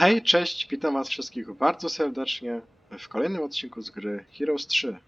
Hej, cześć, witam was wszystkich bardzo serdecznie w kolejnym odcinku z gry Heroes 3.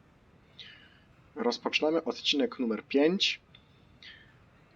Rozpoczynamy odcinek numer 5.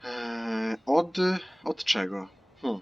Eee, od... od czego? Hmm.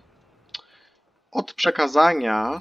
Od przekazania...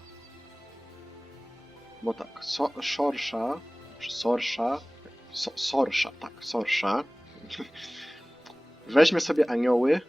Bo tak, so, Sorsza, Sorsza, so, Sorsza, tak, Sorsza. Weźmy sobie anioły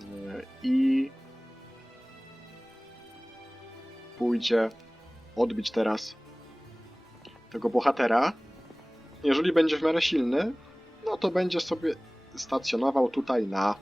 eee, i pójdzie odbić teraz tego bohatera. Jeżeli będzie w miarę silny, no to będzie sobie stacjonował tutaj na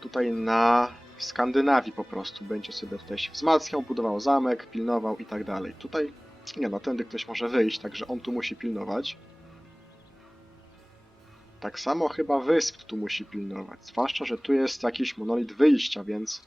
tutaj na Skandynawii po prostu. Będzie sobie tutaj się wzmacniał, budował zamek, pilnował i tak dalej. Tutaj, nie no, tędy ktoś może wyjść, także on tu musi pilnować. Tak samo chyba wysp tu musi pilnować. Zwłaszcza, że tu jest jakiś monolit wyjścia, więc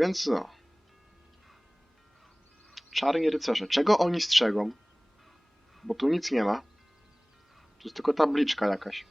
więc no. Czarni rycerze. Czego oni strzegą? Bo tu nic nie ma. Tu jest tylko tabliczka jakaś.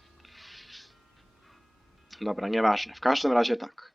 Dobra, nieważne. W każdym razie tak.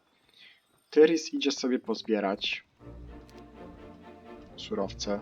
Tyris idzie sobie pozbierać surowce.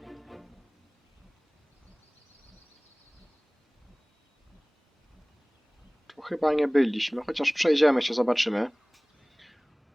Tu chyba nie byliśmy, chociaż przejdziemy się, zobaczymy.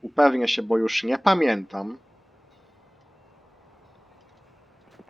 Upewnię się, bo już nie pamiętam.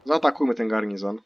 Zaatakujmy ten garnizon.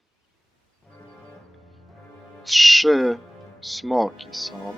Trzy smoki są.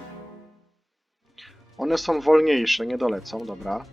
One są wolniejsze, nie dolecą, dobra.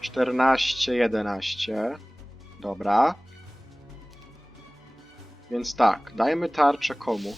14, 11. Dobra. Więc tak, dajmy tarczę komu?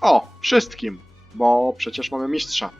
O, wszystkim, bo przecież mamy mistrza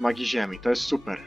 magii ziemi. To jest super.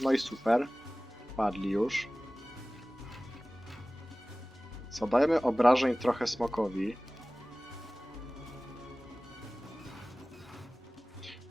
No i super. Padli już. Zadajemy obrażeń trochę smokowi.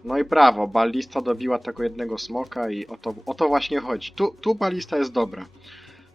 No i brawo, balista dobiła tego jednego smoka i o to, o to właśnie chodzi. Tu, tu balista jest dobra.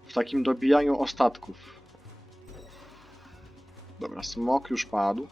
W takim dobijaniu ostatków. Dobra, smok już padł.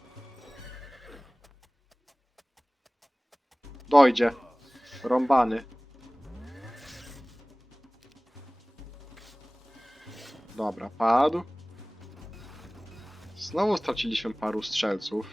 Dojdzie. Rąbany. Dobra, padł. Znowu straciliśmy paru strzelców.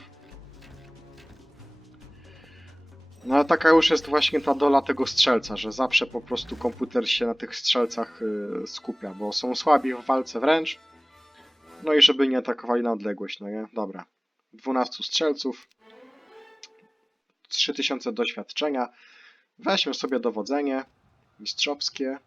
No ale taka już jest właśnie ta dola tego strzelca, że zawsze po prostu komputer się na tych strzelcach y, skupia, bo są słabi w walce wręcz. No i żeby nie atakowali na odległość, no nie? Dobra. 12 strzelców. 3000 doświadczenia. Weźmy sobie dowodzenie mistrzowskie.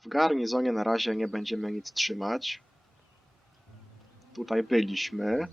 W garnizonie na razie nie będziemy nic trzymać. Tutaj byliśmy.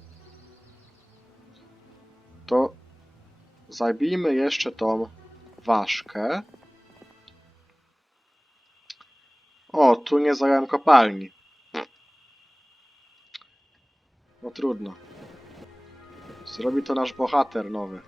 To zabijmy jeszcze tą ważkę. O, tu nie zająłem kopalni. No trudno. Zrobi to nasz bohater nowy.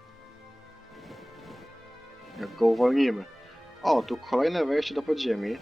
Jak go uwolnimy. O, tu kolejne wejście do podziemi.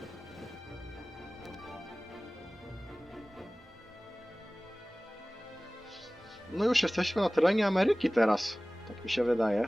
No już jesteśmy na terenie Ameryki teraz. Tak mi się wydaje.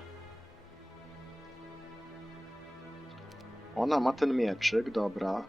Ona ma ten mieczyk, dobra.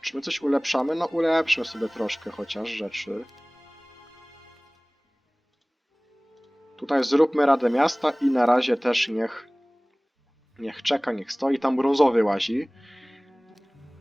Czy my coś ulepszamy? No ulepszmy sobie troszkę chociaż rzeczy. Tutaj zróbmy Radę Miasta i na razie też niech niech czeka, niech stoi. Tam brązowy łazi.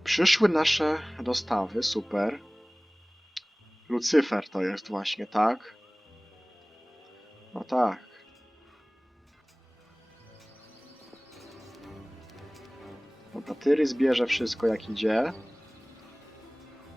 Przyszły nasze dostawy, super. Lucyfer to jest właśnie, tak? No tak. Dobra, Tyry zbierze wszystko jak idzie.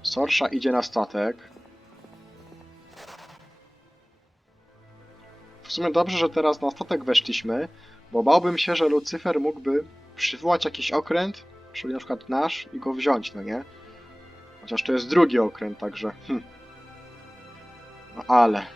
Sorsza idzie na statek. W sumie dobrze, że teraz na statek weszliśmy, bo bałbym się, że Lucyfer mógłby przywołać jakiś okręt, czyli na przykład nasz, i go wziąć, no nie? Chociaż to jest drugi okręt, także... Hm. No ale...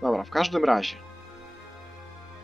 Dobra, w każdym razie.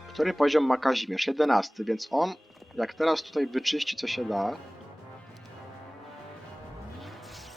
Który poziom ma Kazimierz? 11, więc on, jak teraz tutaj wyczyści co się da,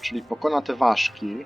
czyli pokona te ważki,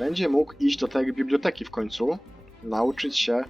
będzie mógł iść do tej biblioteki w końcu, nauczyć się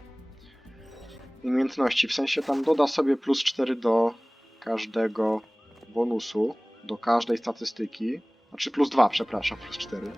umiejętności. W sensie tam doda sobie plus 4 do każdego bonusu, do każdej statystyki. Znaczy plus 2, przepraszam, plus 4.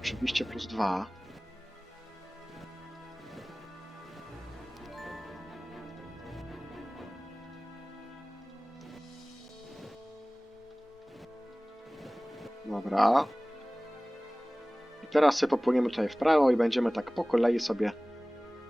Oczywiście plus 2. Dobra. I teraz sobie popłyniemy tutaj w prawo i będziemy tak po kolei sobie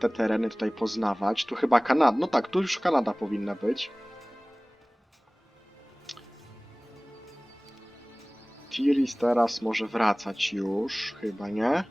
te tereny tutaj poznawać. Tu chyba Kanada. No tak, tu już Kanada powinna być. Tiris teraz może wracać już, chyba nie?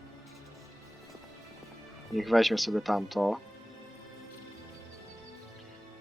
Niech weźmie sobie tamto.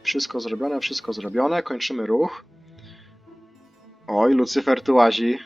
Wszystko zrobione, wszystko zrobione. Kończymy ruch. Oj, Lucyfer tu łazi.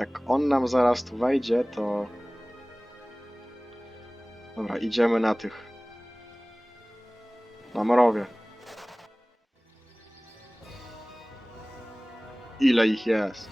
Jak on nam zaraz tu wejdzie, to... Dobra, idziemy na tych. Na morowie. Ile ich jest?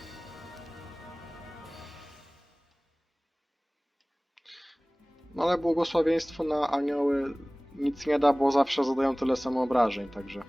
No ale błogosławieństwo na anioły nic nie da, bo zawsze zadają tyle samo obrażeń, także...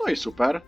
No i super.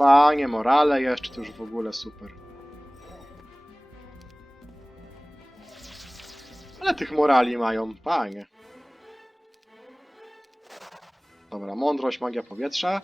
Panie, morale jeszcze, to już w ogóle super. Ale tych morali mają, panie. Dobra, mądrość, magia powietrza.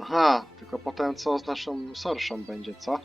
Aha, tylko potem co z naszą sorszą będzie, co?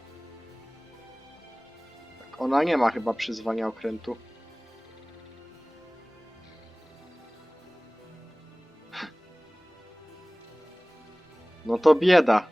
Tak, ona nie ma chyba przyzwania okrętu. No to bieda.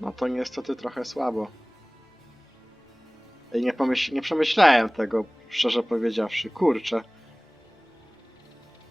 No to niestety trochę słabo. I nie, nie przemyślałem tego, szczerze powiedziawszy. Kurczę.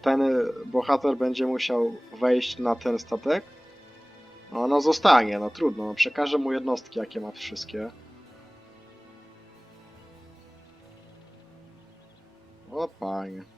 Ten y, bohater będzie musiał wejść na ten statek? No, no zostanie, no trudno. No, przekażę mu jednostki, jakie ma wszystkie. O panie.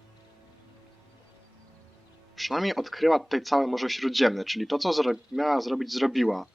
Przynajmniej odkryła tutaj całe Morze Śródziemne, czyli to, co zro miała zrobić, zrobiła.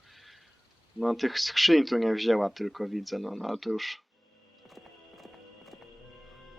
No, tych skrzyń tu nie wzięła, tylko widzę, no, no ale to już...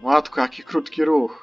Matko, jaki krótki ruch.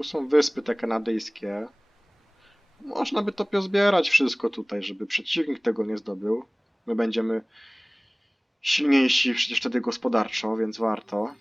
Tu są wyspy te kanadyjskie. Można by to pozbierać wszystko tutaj, żeby przeciwnik tego nie zdobył. My będziemy silniejsi przecież wtedy gospodarczo, więc warto.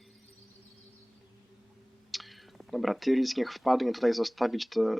Dobra, Tyris niech wpadnie tutaj zostawić te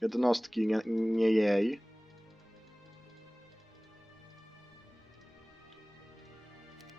jednostki, nie, nie jej.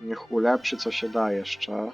Niech ulepszy co się da jeszcze.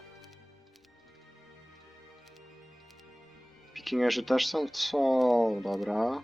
Pikinierzy też są? Są, dobra.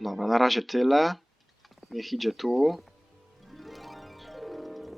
Dobra, na razie tyle. Niech idzie tu.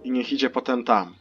I niech idzie potem tam.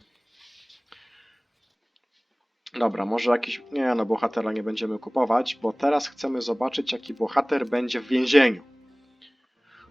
Dobra, może jakiś... Nie no, bohatera nie będziemy kupować, bo teraz chcemy zobaczyć, jaki bohater będzie w więzieniu.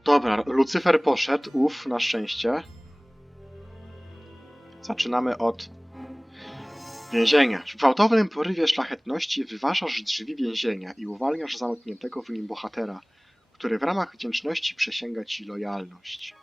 Dobra, Lucyfer poszedł, uf, na szczęście. Zaczynamy od więzienia. W gwałtownym porywie szlachetności wyważasz drzwi więzienia i uwalniasz zamkniętego w nim bohatera, który w ramach wdzięczności przysięga ci lojalność.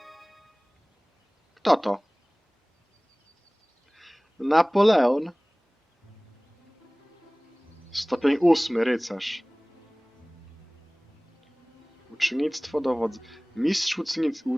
Kto to? Napoleon. Stopień ósmy, rycerz. Uczynnictwo dowodz... Mistrz uczynnictwo...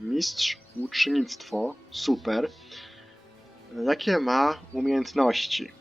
Mistrz uczynnictwo. Super. Jakie ma umiejętności?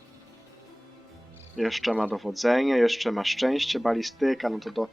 Jeszcze ma dowodzenie, jeszcze ma szczęście, balistyka, no to do...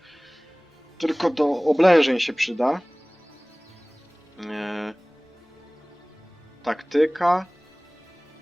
Tylko do oblężeń się przyda. Eee, taktyka,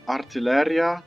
artyleria,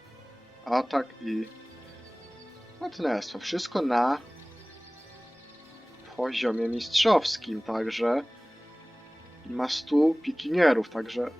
atak i... Partnerstwo. Wszystko na poziomie mistrzowskim, także ma 100 pikinierów, także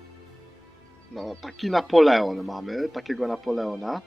no taki Napoleon mamy, takiego Napoleona.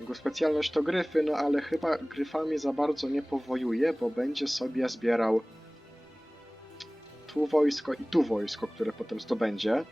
Jego specjalność to gryfy, no ale chyba gryfami za bardzo nie powojuje, bo będzie sobie zbierał tu wojsko i tu wojsko, które potem zdobędzie.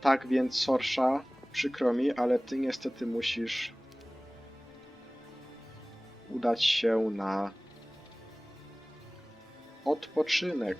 Tak więc, Sorsza, przykro mi, ale ty niestety musisz udać się na odpoczynek.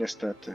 Niestety.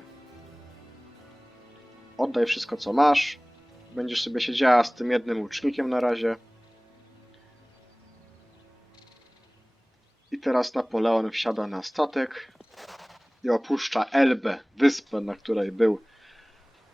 Oddaj wszystko, co masz. Będziesz sobie siedziała z tym jednym łucznikiem na razie. I teraz Napoleon wsiada na statek i opuszcza Elbę, wyspę, na której był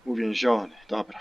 uwięziony. Dobra.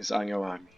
Z aniołami.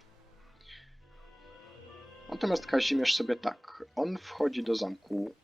Natomiast Kazimierz sobie tak. On wchodzi do zamku.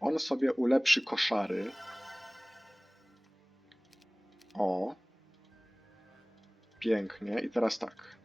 On sobie ulepszy koszary. O. Pięknie. I teraz tak.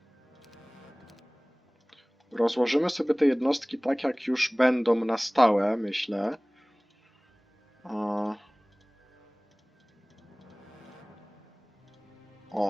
Rozłożymy sobie te jednostki tak, jak już będą na stałe, myślę. O,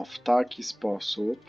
w taki sposób.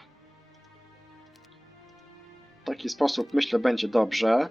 W taki sposób, myślę, będzie dobrze.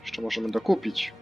Jeszcze możemy dokupić.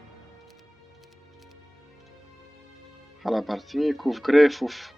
Halabartników, gryfów.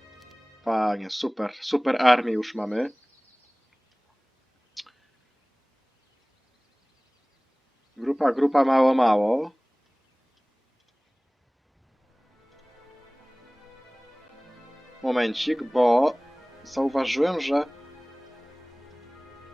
Panie, super, super armię już mamy. Grupa, grupa, mało, mało. Momencik, bo zauważyłem, że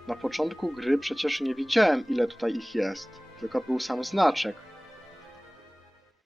na początku gry przecież nie widziałem, ile tutaj ich jest. Tylko był sam znaczek.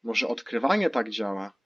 Może odkrywanie tak działa?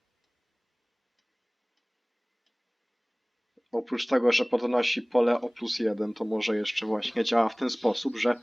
Oprócz tego, że podnosi pole o plus 1, to może jeszcze właśnie działa w ten sposób, że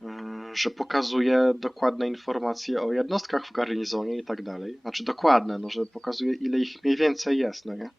yy, że pokazuje dokładne informacje o jednostkach w garnizonie i tak dalej. Znaczy dokładne, no, że pokazuje ile ich mniej więcej jest, no nie?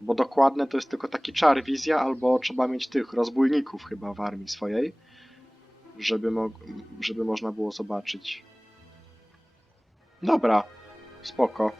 Bo dokładne to jest tylko taki czar wizja, albo trzeba mieć tych rozbójników chyba w armii swojej, żeby, mo żeby można było zobaczyć. Dobra, spoko.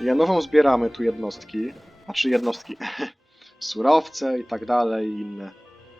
Janową zbieramy tu jednostki, znaczy jednostki, surowce i tak dalej, inne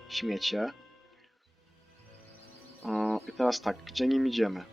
śmiecie. O, I teraz tak, gdzie nim idziemy?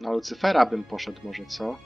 Na Lucyfera bym poszedł może, co?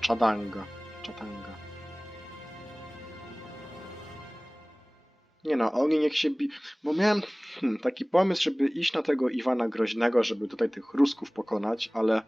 Czadanga. Czatanga. Nie no, oni niech się bi... Bo miałem hmm, taki pomysł, żeby iść na tego Iwana Groźnego, żeby tutaj tych Rusków pokonać, ale...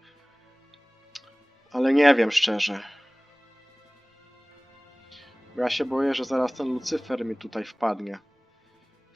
Ale nie wiem szczerze. Ja się boję, że zaraz ten Lucyfer mi tutaj wpadnie.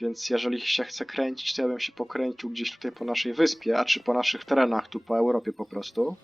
Więc jeżeli się chce kręcić, to ja bym się pokręcił gdzieś tutaj po naszej wyspie, a czy po naszych terenach, tu po Europie po prostu.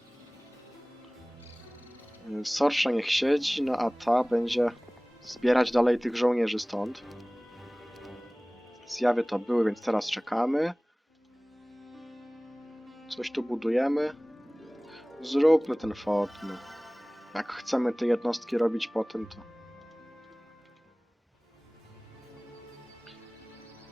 Sorsza niech siedzi, no a ta będzie zbierać dalej tych żołnierzy stąd. Zjawy to były, więc teraz czekamy. Coś tu budujemy. Zróbmy ten fort, no. Jak chcemy te jednostki robić potem, to...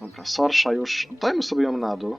Dobra, Sorsza już... Dajmy sobie ją na dół.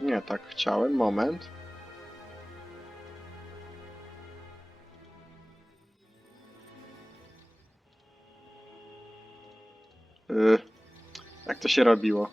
Nie, tak chciałem. Moment. Yy, jak to się robiło?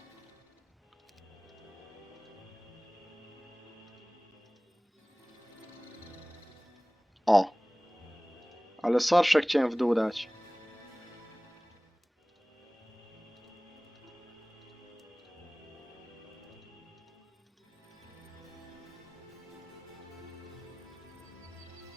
O! Ale Sorsze chciałem w dół dać.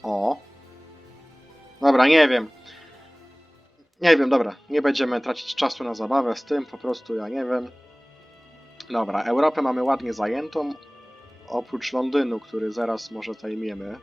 O! Dobra, nie wiem. Nie wiem, dobra. Nie będziemy tracić czasu na zabawę z tym, po prostu ja nie wiem. Dobra, Europę mamy ładnie zajętą. Oprócz Londynu, który zaraz może zajmiemy.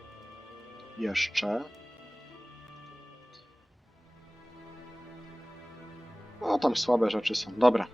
Jeszcze. O, tam słabe rzeczy są. Dobra.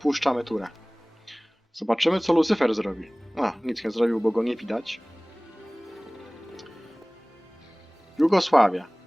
Puszczamy turę. Zobaczymy, co Lucyfer zrobi. A, nic nie zrobił, bo go nie widać. Jugosławia.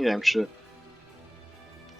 Nie wiem, czy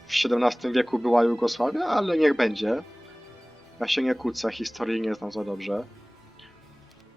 w XVII wieku była Jugosławia, ale niech będzie. Ja się nie kłócę, historii nie znam za dobrze.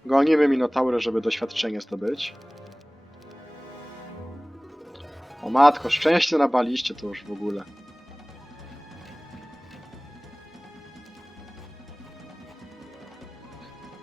Gonimy Minotaury, żeby doświadczenie zdobyć. O matko, szczęście na baliście to już w ogóle.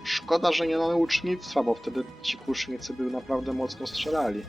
Szkoda, że nie mamy łucznictwa, bo wtedy ci kłusznicy by naprawdę mocno strzelali.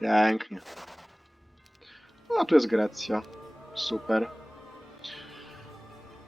Pięknie. A tu jest Grecja. Super.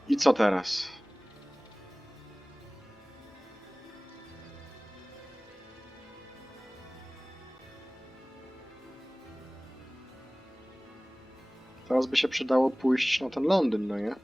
I co teraz? Teraz by się przydało pójść na ten Londyn, no nie?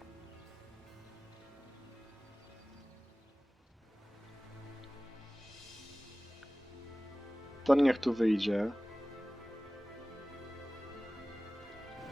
To niech tu wyjdzie.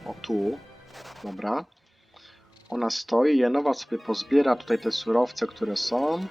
O tu. Dobra. Ona stoi, Jenowa sobie pozbiera tutaj te surowce, które są.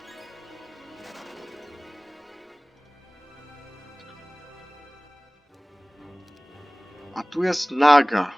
A tu jest naga.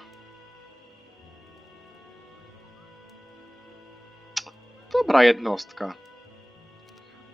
Dobra jednostka.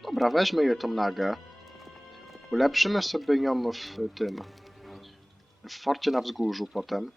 Dobra, weźmy je tą nagę. Ulepszymy sobie ją w tym. W forcie na wzgórzu potem.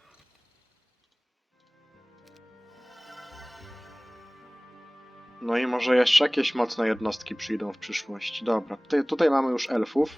No i może jeszcze jakieś mocne jednostki przyjdą w przyszłości. Dobra, tutaj, tutaj mamy już elfów.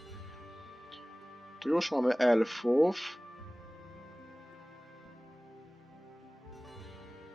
Tu już mamy elfów.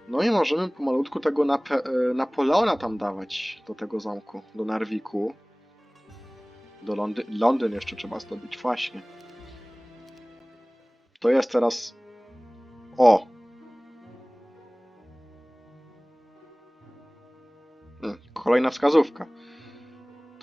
No i możemy pomalutku tego Nape e, Napoleona tam dawać do tego zamku, do Narwiku. Do Londy Londyn jeszcze trzeba zdobyć, właśnie. To jest teraz... O! Kolejna wskazówka.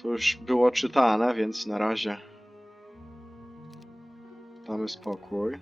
To już było czytane, więc na razie damy spokój.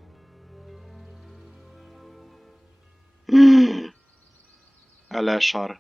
Eleszar.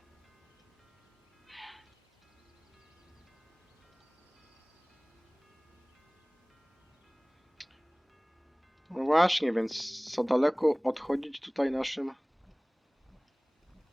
No właśnie, więc co daleko odchodzić tutaj naszym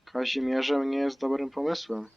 Kazimierzem nie jest dobrym pomysłem.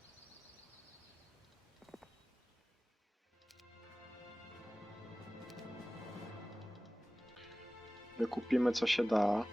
Wykupimy co się da.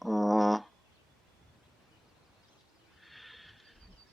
A...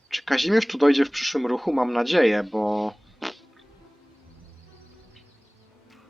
Czy Kazimierz tu dojdzie w przyszłym ruchu? Mam nadzieję, bo...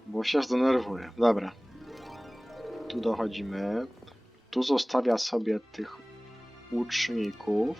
Bo się zdenerwuje. Dobra. Tu dochodzimy. Tu zostawia sobie tych łuczników.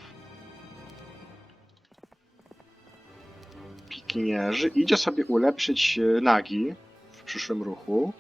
Pikinierzy. Idzie sobie ulepszyć e, nagi w przyszłym ruchu.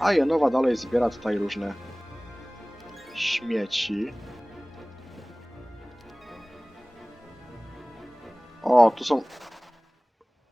A Jenowa dalej zbiera tutaj różne śmieci. O, tu są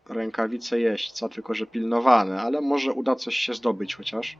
rękawice jeźdźca, tylko że pilnowane, ale może uda coś się zdobyć chociaż.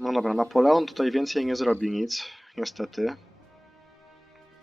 No dobra, Napoleon tutaj więcej nie zrobi nic, niestety.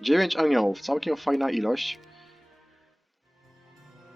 9 aniołów, całkiem fajna ilość.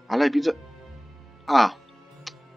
Ale widzę... A!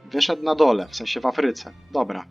Wyszedł na dole, w sensie w Afryce. Dobra.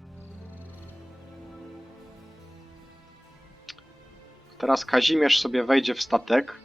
Teraz Kazimierz sobie wejdzie w statek.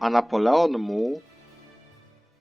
A Napoleon mu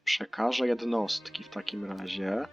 przekaże jednostki w takim razie.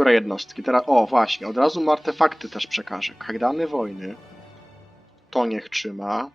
Które jednostki? Teraz, o właśnie, od razu mu artefakty też przekażę. Kajdany wojny. To niech trzyma.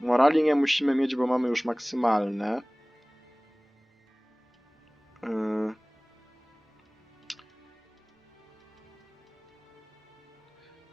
Morali nie musimy mieć, bo mamy już maksymalne. Yy.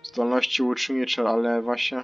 Zdolności łucznicze, ale właśnie...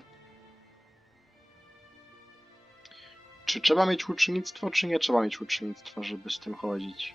Czy trzeba mieć łucznictwo, czy nie trzeba mieć łucznictwa, żeby z tym chodzić?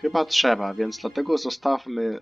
Chyba trzeba, więc dlatego zostawmy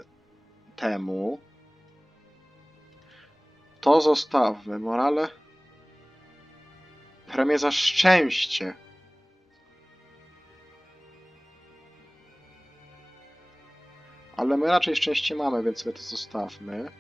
temu. To zostawmy. Morale. Premię za szczęście. Ale my raczej szczęście mamy, więc sobie to zostawmy.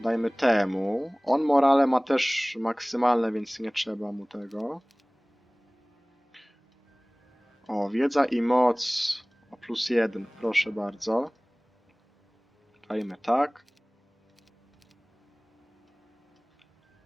Dajmy temu. On morale ma też maksymalne, więc nie trzeba mu tego. O, wiedza i moc o plus jeden, proszę bardzo. Dajmy tak.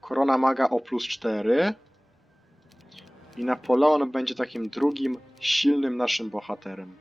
Korona maga o plus 4. I Napoleon będzie takim drugim silnym naszym bohaterem.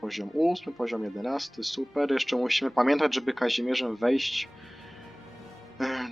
Poziom 8, poziom 11, super. Jeszcze musimy pamiętać, żeby Kazimierzem wejść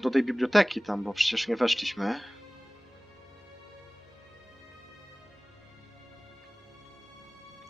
do tej biblioteki tam, bo przecież nie weszliśmy.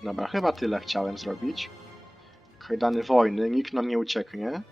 Dobra, chyba tyle chciałem zrobić. Kajdany wojny, nikt nam nie ucieknie.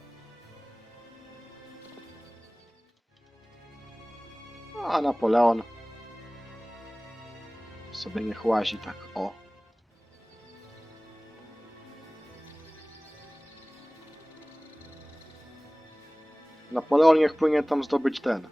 A Napoleon sobie niech łazi tak, o. Napoleon niech płynie tam zdobyć ten.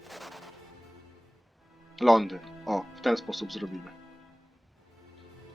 Londyn. O, w ten sposób zrobimy.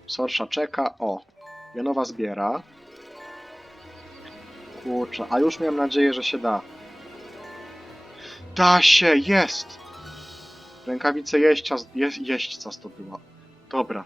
Sorsza czeka, o. Janowa zbiera. Kurczę, a już miałem nadzieję, że się da. Da się, jest! Rękawice jeźdźca, je, jeźdźca zdobyła. Dobra.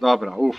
Dobra, uff.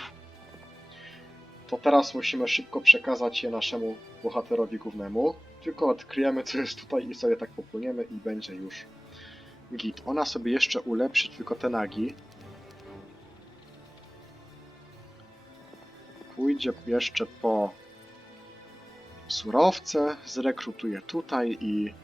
To teraz musimy szybko przekazać je naszemu bohaterowi głównemu. Tylko odkryjemy, co jest tutaj i sobie tak popłyniemy i będzie już git. Ona sobie jeszcze ulepszy tylko te nagi. Pójdzie jeszcze po surowce, zrekrutuje tutaj i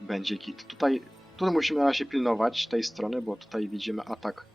będzie git. Tutaj, tutaj musimy na razie pilnować tej strony, bo tutaj widzimy atak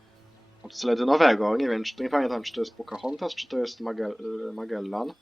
od Celedynowego. Nie wiem, czy to nie pamiętam, czy to jest Pocahontas, czy to jest Magel y, Magellan.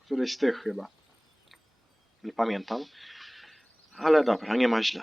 Któryś z tych chyba. Nie pamiętam. Ale dobra, nie ma źle.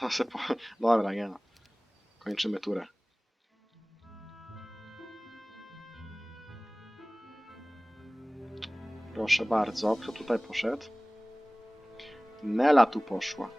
To se po... Dobra, nie no. Kończymy turę. Proszę bardzo, kto tutaj poszedł? Nela tu poszła.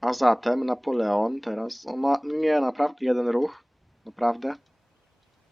A zatem Napoleon teraz. On ma. Nie, naprawdę jeden ruch. Naprawdę?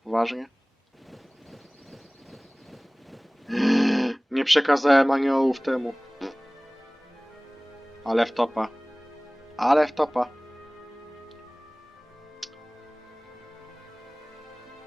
Poważnie? Nie przekazałem aniołów temu. Ale w topa. Ale w topa.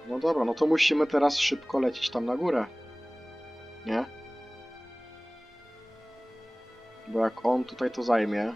No dobra, no to musimy teraz szybko lecieć tam na górę. Nie? Bo jak on tutaj to zajmie...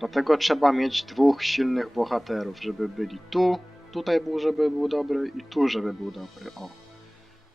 Dlatego trzeba mieć dwóch silnych bohaterów, żeby byli tu, tutaj był, żeby był dobry i tu, żeby był dobry. O.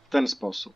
W ten sposób.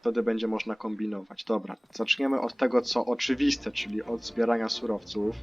Wtedy będzie można kombinować. Dobra, zaczniemy od tego, co oczywiste, czyli od zbierania surowców.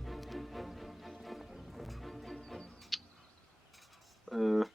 Yy.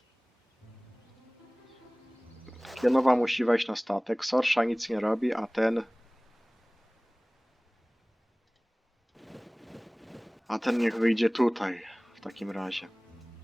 Kienowa musi wejść na statek. Sorsza nic nie robi, a ten. A ten niech wyjdzie tutaj w takim razie.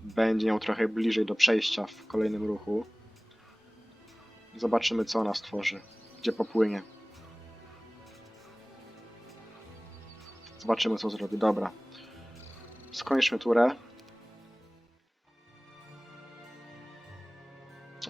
Będzie miał trochę bliżej do przejścia w kolejnym ruchu. Zobaczymy, co ona stworzy. Gdzie popłynie. Zobaczymy, co zrobi. Dobra. Skończmy turę.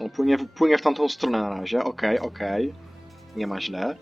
On płynie, płynie w tamtą stronę na razie. Okej, okej. Nie ma źle.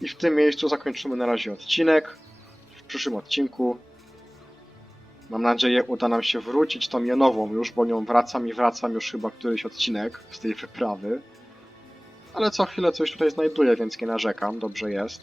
I w tym miejscu zakończymy na razie odcinek. Przyszłym odcinku mam nadzieję uda nam się wrócić tą Janową już, bo nią wracam i wracam już chyba któryś odcinek z tej wyprawy. Ale co chwilę coś tutaj znajduję, więc nie narzekam. Dobrze jest.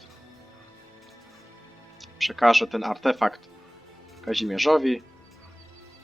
Przekażę ten artefakt Kazimierzowi.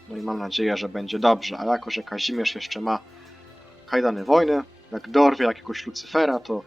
No i mam nadzieję, że będzie dobrze. A jako, że Kazimierz jeszcze ma kajdany wojny, jak dorwie jakiegoś Lucyfera, to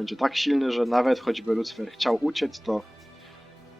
będzie tak silny, że nawet choćby Lucyfer chciał uciec, to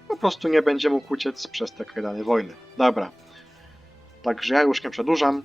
po prostu nie będzie mógł uciec przez te kajdany wojny. Dobra. Także ja już nie przedłużam.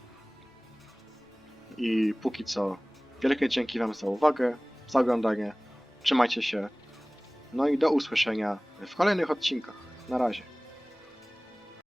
I póki co wielkie dzięki Wam za uwagę, za oglądanie. Trzymajcie się. No i do usłyszenia w kolejnych odcinkach. Na razie.